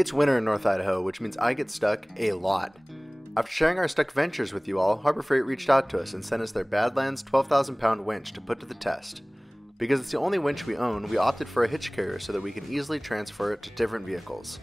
It's winter in North Idaho, which means I get stuck a lot. After sharing our stuck ventures with you all, Harbor Freight reached out to us and sent us their Badlands 12,000 pound winch to put to the test. Because it's the only winch we own, we opted for a hitch carrier so that we can easily transfer it to different vehicles.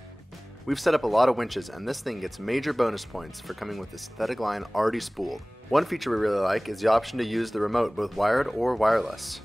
We've set up a lot of winches, and this thing gets major bonus points for coming with the synthetic line already spooled. One feature we really like is the option to use the remote both wired or wireless.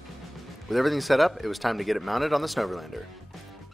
With everything set up, it was time to get it mounted on the Snowverlander.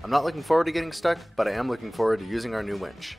I'm not looking forward to getting stuck, but I am looking forward to using our new winch.